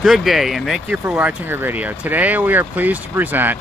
Good day and thank you for watching our video. Today we are pleased to present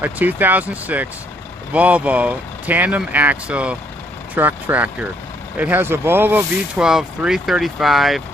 a 2006 Volvo tandem axle truck tractor. It has a Volvo D12 335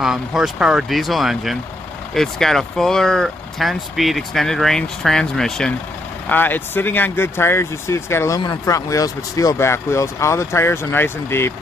um, horsepower diesel engine. It's got a Fuller 10-speed extended range transmission. Uh, it's sitting on good tires. You see it's got aluminum front wheels with steel back wheels. All the tires are nice and deep.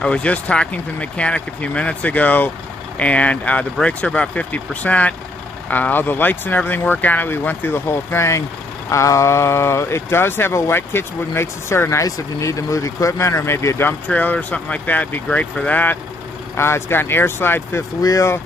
I was just talking to the mechanic a few minutes ago and uh, the brakes are about 50%. Uh, all the lights and everything work on it. We went through the whole thing. Uh, it does have a wet kitchen, which makes it sort of nice if you need to move equipment or maybe a dump trailer or something like that. It'd be great for that. Uh, it's got an air slide fifth wheel.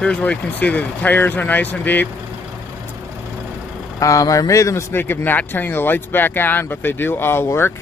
Here's where you can see that the tires are nice and deep. Um, I made the mistake of not turning the lights back on, but they do all work.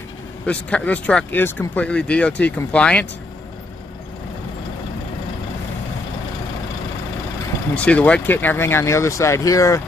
This, this truck is completely DOT compliant. You can see the wet kit and everything on the other side here.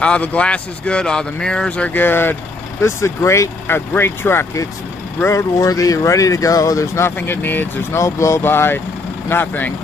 All the glass is good, all the mirrors are good. This is a great, a great truck. It's roadworthy, ready to go. There's nothing it needs. There's no blow by, nothing.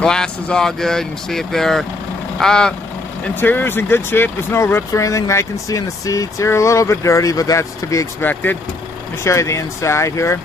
Glass is all good. You can see it there. Uh, interior's in good shape. There's no rips or anything that I can see in the seats. They're a little bit dirty, but that's to be expected. Let me show you the inside here.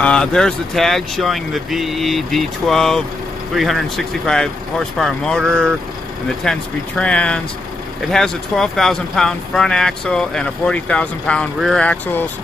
Uh, there's the tag showing the VE D12 365 horsepower motor and the 10-speed trans. It has a 12,000 pound front axle and a 40,000 pound rear axles.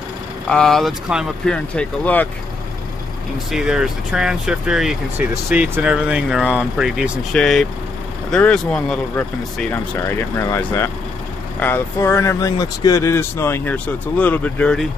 Uh, let's climb up here and take a look. You can see there's the trans shifter, you can see the seats and everything, they're all in pretty decent shape. There is one little rip in the seat, I'm sorry, I didn't realize that. Uh, the floor and everything looks good, it is snowing here so it's a little bit dirty.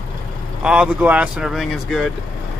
All the glass and everything is good.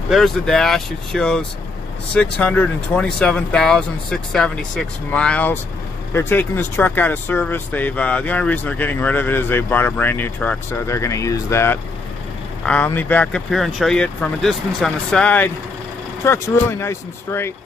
There's the dash, it shows 627,676 miles. They're taking this truck out of service. They've uh, the only reason they're getting rid of it is they bought a brand new truck, so they're going to use that. Uh, let me back up here and show you it from a distance on the side. The truck's really nice and straight.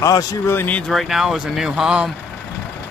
All she really needs right now is a new home.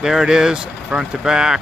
There it is, front to back.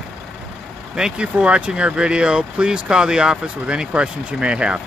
Thank you for watching our video. Please call the office with any questions you may have.